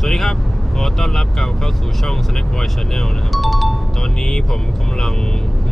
สวัสดีครับ ขอต้อนรับกลับเข้าสู่ช่อง Snack Boy Channel นะครับ ตอนนี้ผมกำลัง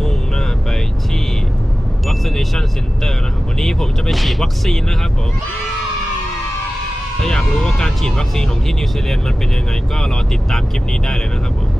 มุ่งหน้าไปที่ Vaccination Center นะครับ วันนี้ผมจะไปฉีดวัคซีนนะครับผม ถ้าอยากรู้ว่าการฉีดวัคซีนของที่นิวซีแลนด์มันเป็นยังไง ก็รอติดตามคลิปนี้ได้เลยนะครับผม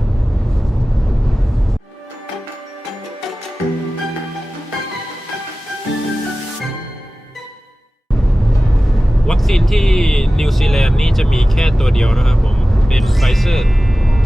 ที่นิวซีแลนด์นี่จะมีแค่ตัวเดียวนะครับผม เป็นไฟเซอร์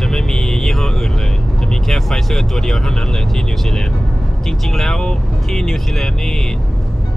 จะไม่มียี่ห้ออื่นเลย จะมีแค่ไฟเซอร์ตัวเดียวเท่านั้นเลยที่นิวซีแลนด์ จริง ๆ แล้วที่นิวซีแลนด์นี่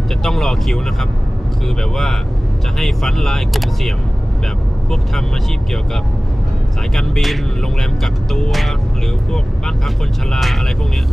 จะต้องรอคิวนะครับ คือแบบว่าจะให้ฟันไลน์กลุ่มเสี่ยง แบบพวกทำอาชีพเกี่ยวกับสายการบิน โรงแรมกักตัว หรือพวกบ้านพักคนชราอะไรพวกนี้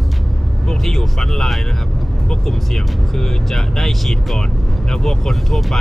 พวกที่อยู่ฟันไลน์นะครับ พวกกลุ่มเสี่ยงคือจะได้ฉีดก่อน แล้วพวกคนทั่วไป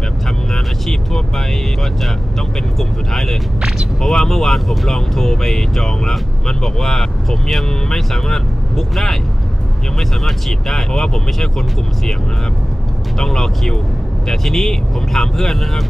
แบบทำงานอาชีพทั่วไปก็จะต้องเป็นกลุ่มสุดท้ายเลย เพราะว่าเมื่อวานผมลองโทรไปจองแล้ว มันบอกว่าผมยังไม่สามารถบุ๊กได้ ยังไม่สามารถฉีดได้ เพราะว่าผมไม่ใช่คนกลุ่มเสี่ยงนะครับ ต้องรอคิว แต่ทีนี้ผมถามเพื่อนนะครับ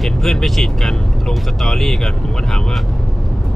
เห็นเพื่อนไปฉีดกันลงสตอรี่กันผมก็ถามว่า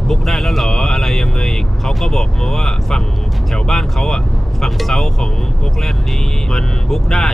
บุ๊กได้แล้วหรออะไรยังไงเขาก็บอกมาว่าฝั่งแถวบ้านเขาอะฝั่งเซาของโอ๊กแลนด์นี้มันบุ๊กได้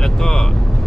แล้วก็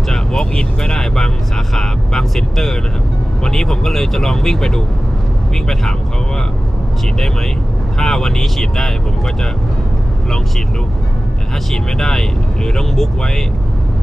จะ walk in ก็ได้บางสาขาบางเซ็นเตอร์นะครับ วันนี้ผมก็เลยจะลองวิ่งไปดู วิ่งไปถามเขาว่าฉีดได้ไหม ถ้าวันนี้ฉีดได้ผมก็จะลองฉีดดู แต่ถ้าฉีดไม่ได้หรือต้องบุ๊กไว้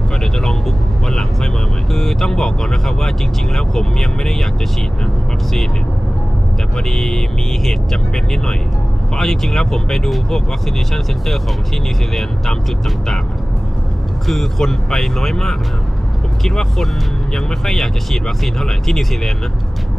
ก็เดี๋ยวจะลองบุ๊กวันหลังค่อยมาใหม่คือต้องบอกก่อนนะครับว่าจริง ๆ แล้วผมยังไม่ได้อยากจะฉีดนะวัคซีนเนี่ยแต่พอดีมีเหตุจำเป็นนิดหน่อย เพราะเอาจริง ๆ แล้วผมไปดูพวก vaccination center ของที่นิวซีแลนด์ตามจุดต่างๆ คือคนไปน้อยมากนะครับ ผมคิดว่าคนยังไม่ค่อยอยากจะฉีดวัคซีนเท่าไหร่ที่นิวซีแลนด์นะ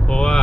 เพราะว่า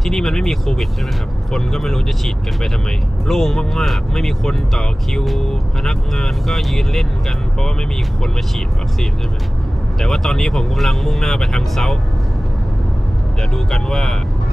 ที่นี่มันไม่มีโควิดใช่ไหมครับ คนก็ไม่รู้จะฉีดกันไปทำไม โล่งมากๆ ไม่มีคนต่อคิว พนักงานก็ยืนเล่นกัน เพราะว่าไม่มีคนมาฉีดวัคซีนใช่ไหมแต่ว่าตอนนี้ผมกำลังมุ่งหน้าไปทางเซาท์เดี๋ยวดูกันว่า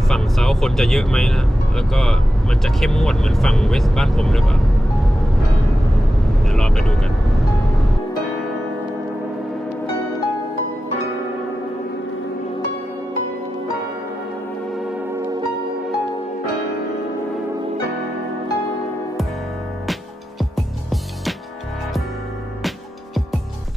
ฝั่งเซาท์คนจะเยอะไหมนะ แล้วก็มันจะเข้มงวดเหมือนฝั่งเวสต์บ้านผมหรือเปล่า เดี๋ยวรอไปดูกัน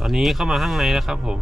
อนนี้เข้ามาข้างในแล้วครับผม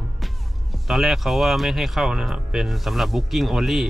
ตอนแรกเขาว่าไม่ให้เข้านะครับ เป็นสำหรับ Booking only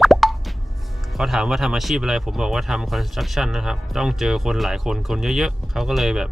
เขาถามว่าทำอาชีพอะไร ผมบอกว่าทำ construction นะครับ ต้องเจอคนหลายคน คนเยอะๆ เขาก็เลยแบบ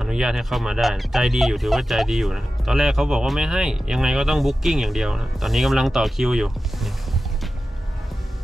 อนุญาตให้เข้ามาได้ ใจดีอยู่ถือว่าใจดีอยู่นะ ตอนแรกเขาบอกว่าไม่ให้ ยังไงก็ต้อง Booking อย่างเดียวนะ ตอนนี้กำลังต่อคิวอยู่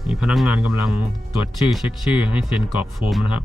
มีพนักงงานกำลังตรวจชื่อเช็คชื่อ ให้เซ็นกรอกโฟมนะครับ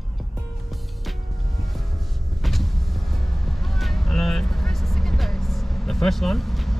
first one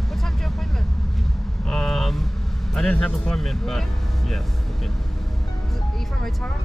What time's your appointment? um I didn't have appointment but yes okay Is it- Are you from Otara?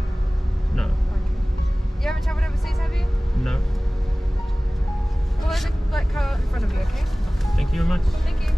no Okay. You haven't travelled overseas, have you? no Follow the black car in front of you, okay? thank you very much Thank you.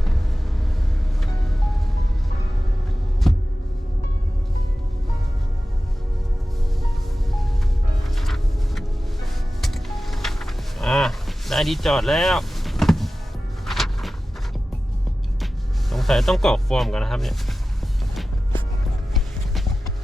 อ่า ได้ที่จอดแล้ว สัยต้องกรอกโฟมกันนะครับเนี่ย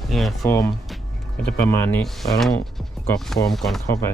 เนี่ยโฟมก็จะประมาณนี้ เราต้องกรอกโฟมก่อนเข้าไป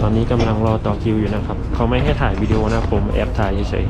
ตอนนี้กำลังรอต่อคิวอยู่นะครับ เขาไม่ให้ถ่ายวิดีโอนะผมแอบถ่ายเฉย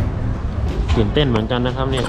ๆตื่นเต้นเหมือนกันนะครับเนี่ย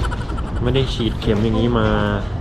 ไม่ได้ฉีดเข็มอย่างนี้มา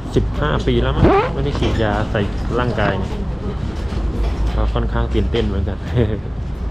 15 ปีแล้วมั้ง ไม่ได้ฉีดยาใส่ร่างกายเนี่ยก็ค่อนข้างตื่นเต้นเหมือนกัน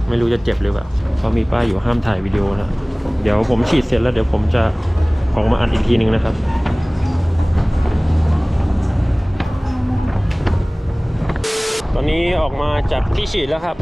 ไม่รู้จะเจ็บหรือเปล่าเพรามีป้ายอยู่ห้ามถ่ายวิดีโอนะ เดี๋ยวผมฉีดเสร็จแล้วเดี๋ยวผมจะออกมาอัดอีกทีหนึ่งนะครับตอนนี้ออกมาจากที่ฉีดแล้วครับ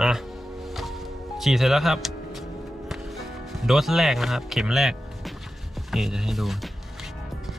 มา ฉีดเสร็จแล้วครับ โดสแรกนะครับ เข็มแรก นี่จะให้ดู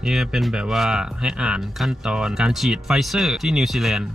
นี่เป็นแบบว่าให้อ่านขั้นตอนการฉีดไฟเซอร์ที่นิวซีแลนด์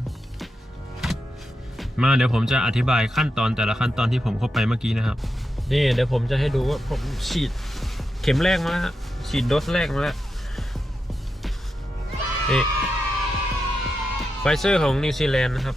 มาเดี๋ยวผมจะอธิบายขั้นตอนแต่ละขั้นตอนที่ผมเข้าไปเมื่อกี้นะครับ นี่เดี๋ยวผมจะให้ดูว่าผมฉีดเข็มแรกมาแล้วฉีดโดสแรกมาแล้วนี่ไฟเซอร์ของนิวซีแลนด์นะครับ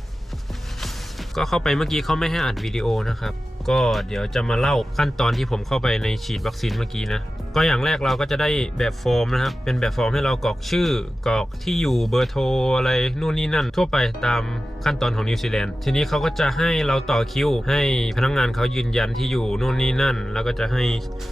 ก็เข้าไปเมื่อกี้เขาไม่ให้อัดวิดีโอนะครับ ก็เดี๋ยวจะมาเล่าขั้นตอนที่ผมเข้าไปในฉีดวัคซีนเมื่อกี้นะ ก็อย่างแรกเราก็จะได้แบบฟอร์มนะครับ เป็นแบบฟอร์มให้เรากรอกชื่อกรอกที่อยู่เบอร์โทรอะไรนู่นนี่นั่น ทั่วไปตามขั้นตอนของนิวซีแลนด์ทีนี้เขาก็จะให้เราต่อคิว ให้พนักงานเขายืนยันที่อยู่นู่นนี่นั่น แล้วก็จะให้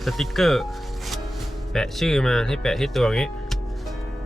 สติกเกอร์ แปะชื่อมาให้แปะที่ตัวนี้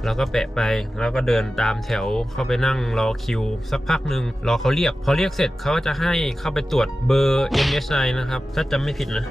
เราก็แปะไปแล้วก็เดินตามแถวเข้าไปนั่งรอคิว สักพักหนึ่งรอเขาเรียก พอเรียกเสร็จเขาก็จะให้เข้าไปตรวจเบอร์ NSI นะครับ ถ้าจำไม่ผิดนะ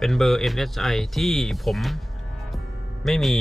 เป็นเบอร์ NSI ที่ผมไม่มี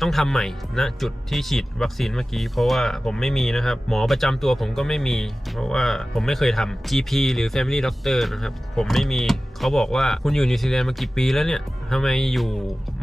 ต้องทำใหม่ณจุดที่ฉีดวัคซีนเมื่อกี้ เพราะว่าผมไม่มีนะครับ หมอประจำตัวผมก็ไม่มี เพราะว่าผมไม่เคยทำ GP หรือ Family Doctor นะครับ ผมไม่มีเขาบอกว่าคุณอยู่นิวซีแลนด์มากี่ปีแล้วเนี่ยทำไมอยู่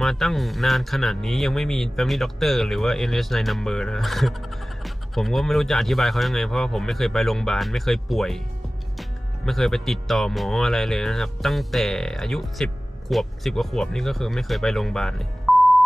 มาตั้งนานขนาดนี้ยังไม่มี Family Doctor หรือว่า NSI number นะผมก็ไม่รู้จะอธิบายเขายังไง เพราะว่าผมไม่เคยไปโรงพยาบาลไม่เคยป่วย ไม่เคยไปติดต่อหมออะไรเลยนะครับ ตั้งแต่อายุ 10 ขวบ 10กว่าขวบนี่ก็คือไม่เคยไปโรงพยาบาลเลย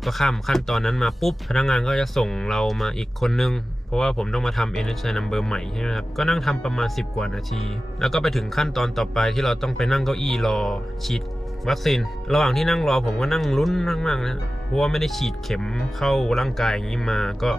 ก็ข้ามขั้นตอนนั้นมาปุ๊บ พนักงานก็จะส่งเรามาอีกคนนึง เพราะว่าผมต้องมาทำ NHI number ใหม่ใช่ไหมครับ ก็นั่งทำประมาณ 10 กว่านาที แล้วก็ไปถึงขั้นตอนต่อไปที่เราต้องไปนั่งเก้าอี้รอฉีดวัคซีน ระหว่างที่นั่งรอผมก็นั่งลุ้นมากๆนะ เพราะว่าไม่ได้ฉีดเข็มเข้าร่างกายอย่างนี้มาก็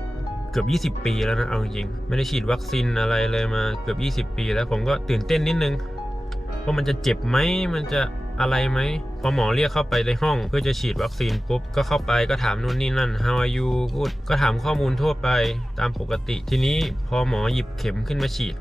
กือบ20 ปีแล้วนะเอาจริงๆไม่ได้ฉีดวัคซีนอะไรเลยมาเกือบ 20 ปี แล้วผมก็ตื่นเต้นนิดนึงว่ามันจะเจ็บไหมมันจะอะไรไหมพอหมอเรียกเข้าไปในห้องเพื่อจะฉีดวัคซีนปุ๊บก็เข้าไปก็ถามนู่นนี่นั่น how are you good ก็ถามข้อมูลทั่วไปตามปกติ ทีนี้พอหมอหยิบเข็มขึ้นมาฉีด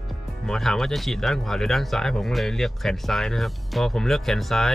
หมอถามว่าจะฉีดด้านขวาหรือด้านซ้าย ผมก็เลยเลือกแขนซ้ายนะครับ พอผมเลือกแขนซ้าย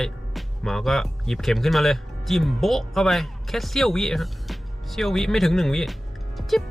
หมอก็หยิบเข็มขึ้นมาเลย จิ้มโบ๊ะเข้าไปแค่เสี้ยววิเสี้ยววิไม่ถึงหนึ่งวิจิ๊บ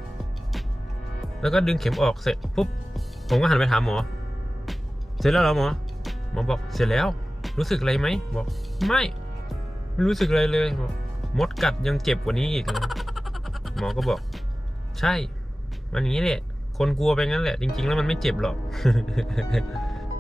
แล้วก็ดึงเข็มออกเสร็จปุ๊บผมก็หันไปถามหมอ เสร็จแล้วเหรอหมอหมอบอกเสร็จแล้ว รู้สึกอะไรไหมบอกไม่ไม่รู้สึกอะไรเลยบอกมดกัดยังเจ็บกว่านี้อีกนะหมอก็บอก ใช่ มันอย่างนี้แหละคนกลัวไปงั้นแหละ จริง ๆ แล้วมันไม่เจ็บหรอก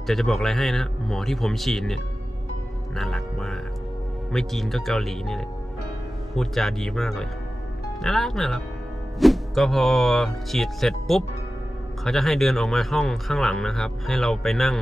แต่จะบอกอะไรให้นะ หมอที่ผมฉีดเนี่ยน่ารักมาก ไม่จีนก็เกาหลีนี่แหละพูดจาดีมากเลยน่ารักน่ารัก ก็พอฉีดเสร็จปุ๊บ เขาจะให้เดินออกมาห้องข้างหลังนะครับ ให้เราไปนั่ง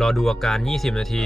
รอดูอาการ 20 นาที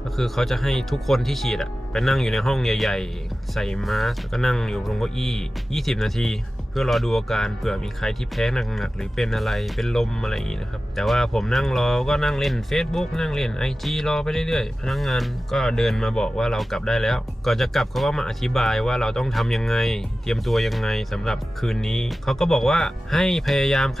ก็คือเขาจะให้ทุกคนที่ฉีดอะไปนั่งอยู่ในห้องใหญ่ๆ ใส่มาสก์แล้วก็นั่งอยู่บนเก้าอี้ 20 นาที พื่อรอดูอาการเผื่อมีใครที่แพ้หนักๆหรือเป็นอะไรเป็นลมอะไรอย่างนี้นะครับ แต่ว่าผมนั่งรอก็นั่งเล่น Facebook นั่งเล่น IG รอไปเรื่อยๆ พนักงานก็เดินมาบอกว่าเรากลับได้แล้ว ก่อนจะกลับเขาก็มาอธิบายว่าเราต้องทำยังไง เตรียมตัวยังไงสำหรับคืนนี้ เขาก็บอกว่าให้พยายามข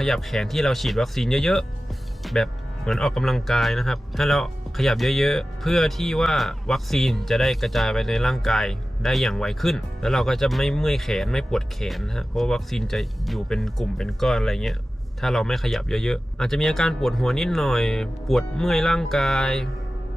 ยับแขนที่เราฉีดวัคซีนเยอะๆ แบบเหมือนออกกำลังกายนะครับให้เราขยับเยอะๆ เพื่อที่ว่าวัคซีนจะได้กระจายไปในร่างกาย ได้อย่างไวขึ้น แล้วเราก็จะไม่เมื่อยแขนไม่ปวดแขนนะฮะเพราะวัคซีนจะอยู่เป็นกลุ่มเป็นก้อนอะไรเงี้ยถ้าเราไม่ขยับเยอะๆ อาจจะมีอาการปวดหัวนิดหน่อย ปวดเมื่อยร่างกาย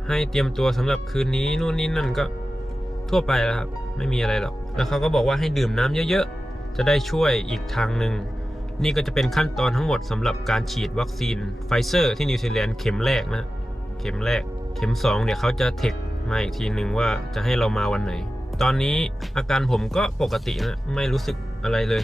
ให้เตรียมตัวสำหรับคืนนี้นู่นนี่นั่นก็ทั่วไปแล้วครับ ไม่มีอะไรหรอก แล้วเขาก็บอกว่าให้ดื่มน้ำเยอะๆ จะได้ช่วยอีกทางหนึ่ง นี่ก็จะเป็นขั้นตอนทั้งหมดสำหรับการฉีดวัคซีนไฟเซอร์ที่นิวซีแลนด์เข็มแรกนะ เข็มแรก เข็ม 2 เดี๋ยวเขาจะเทคมาอีกทีหนึ่งว่าจะให้เรามาวันไหน ตอนนี้อาการผมก็ปกตินะ ไม่รู้สึกอะไรเลย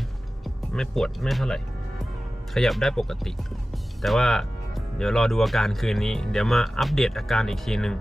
ไม่ปวดไม่เท่าไหร่ ขยับได้ปกติ แต่ว่าเดี๋ยวรอดูอาการคืนนี้ เดี๋ยวมาอัปเดตอาการอีกทีหนึ่ง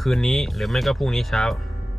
คืนนี้หรือไม่ก็พรุ่งนี้เช้า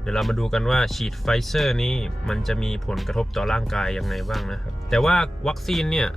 เดี๋ยวเรามาดูกันว่าฉีดไฟเซอร์นี้มันจะมีผลกระทบต่อร่างกายยังไงบ้างนะครับ แต่ว่าวัคซีนเนี่ย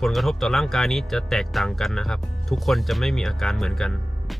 ผลกระทบต่อร่างกายนี้จะแตกต่างกันนะครับ ทุกคนจะไม่มีอาการเหมือนกัน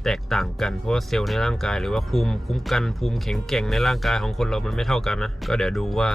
แตกต่างกันเพราะว่าเซลล์ในร่างกายหรือว่าภูมิคุ้มกันภูมิแข็งแกร่งในร่างกายของคนเรามันไม่เท่ากันนะ ก็เดี๋ยวดูว่า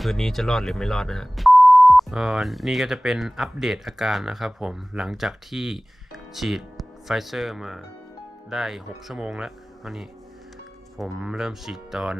คืนนี้จะรอดหรือไม่รอดนะฮะนี่ก็จะเป็นอัปเดตอาการนะครับผมหลังจากที่ฉีดไฟเซอร์มาได้ 6 ชั่วโมงแล้ววันนี้ ผมเริ่มฉีดตอน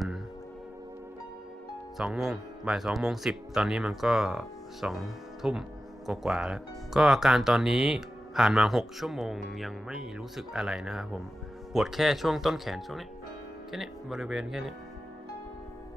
2โมงบ่าย2โมง10 ตอนนี้มันก็ 2 ทุ่มกว่าๆแล้ว ก็อาการตอนนี้ ผ่านมา 6 ชั่วโมงยังไม่รู้สึกอะไรนะครับผม ปวดแค่ช่วงต้นแขนช่วงนี้แค่นี้บริเวณแค่นี้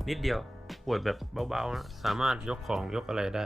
นิดเดียวปวดแบบเบาๆนะสามารถยกของยกอะไรได้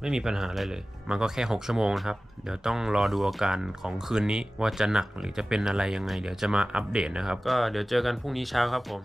ไม่มีปัญหาอะไรเลย มันก็แค่ 6 ชั่วโมงนะครับ เดี๋ยวต้องรอดูอาการของคืนนี้ว่าจะหนักหรือจะเป็นอะไรยังไง เดี๋ยวจะมาอัปเดตนะครับ ก็เดี๋ยวเจอกันพรุ่งนี้เช้าครับผม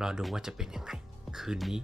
รอดูว่าจะเป็นยังไง คืนนี้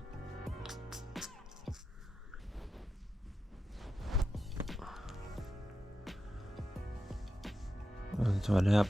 สวัสดีครับ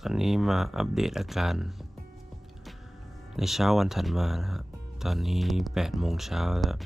วันนี้มาอัปเดตอาการ ในเช้าวันถัดมานะครับ ตอนนี้8โมงเช้าแล้ว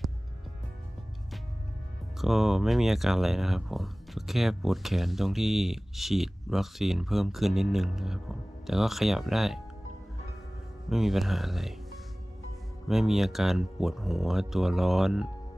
ก็ไม่มีอาการอะไรนะครับผม ก็แค่ปวดแขนตรงที่ฉีดวัคซีนเพิ่มขึ้นนิดนึงนะครับผม แต่ก็ขยับได้ ไม่มีปัญหาอะไร ไม่มีอาการปวดหัวตัวร้อน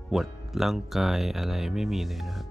ปวดร่างกายอะไรไม่มีเลยนะครับ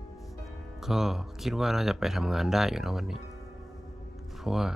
ก็คิดว่าน่าจะไปทำงานได้อยู่นะวันนี้ เพราะว่า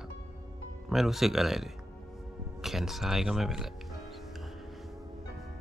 ไม่รู้สึกอะไรเลย แขนซ้ายก็ไม่เป็นไร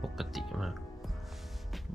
ปกติมาก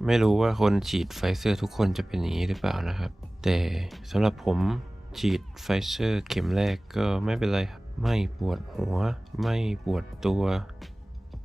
ไม่รู้ว่าคนฉีดไฟเซอร์ทุกคนจะเป็นอย่างนี้หรือเปล่านะครับ แต่สำหรับผมฉีดไฟเซอร์เข็มแรกก็ไม่เป็นไรครับ ไม่ปวดหัว ไม่ปวดตัว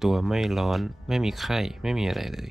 ตัวไม่ร้อน ไม่มีไข้ ไม่มีอะไรเลย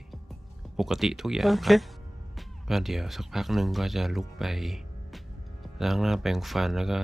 ปกติทุกอย่างครับ ก็เดี๋ยวสักพักหนึ่งก็จะลุกไปล้างหน้าแปรงฟันแล้วก็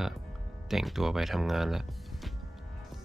แต่งตัวไปทำงานละ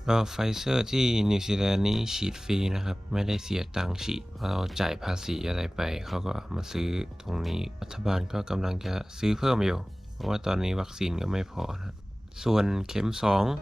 ก็ไฟเซอร์ที่นิวซีแลนด์นี้ฉีดฟรีนะครับ ไม่ได้เสียตังค์ฉีดเราจ่ายภาษีอะไรไป เขาก็มาซื้อตรงนี้รัฐบาลก็กำลังจะซื้อเพิ่มอยู่ เพราะว่าตอนนี้วัคซีนก็ไม่พอนะส่วนเข็ม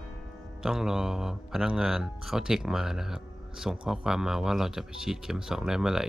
2 ต้องรอพนักงงานเขาเทคมานะครับ ส่งข้อความมาว่าเราจะไปฉีดเข็ม 2 ได้เมื่อไหร่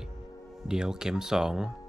เดี๋ยวเข็ม 2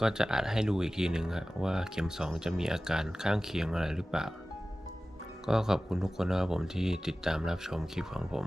ก็จะอัดให้ดูอีกทีหนึ่งฮะว่าเข็ม 2 จะมีอาการข้างเคียงอะไรหรือเปล่า ก็ขอบคุณทุกคนนะครับผมที่ติดตามรับชมคลิปของผม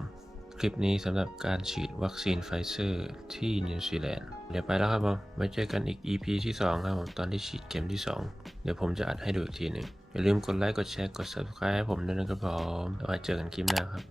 คลิปนี้สำหรับการฉีดวัคซีนไฟเซอร์ที่นิวซีแลนด์เดี๋ยวไปแล้วครับผมไว้เจอกันอีก EP ที่ 2 ครับผมตอนที่ฉีดเข็มที่ 2 เดี๋ยวผมจะอัดให้ดูอีกทีหนึ่งอย่าลืมกดไลค์กดแชร์กด subscribe ให้ผมด้วยนะครับผมแล้วไว้เจอกันคลิปหน้าครับ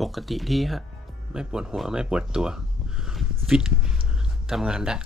ปกติดีฮะไม่ปวดหัวไม่ปวดตัว ฟิตทำงานได้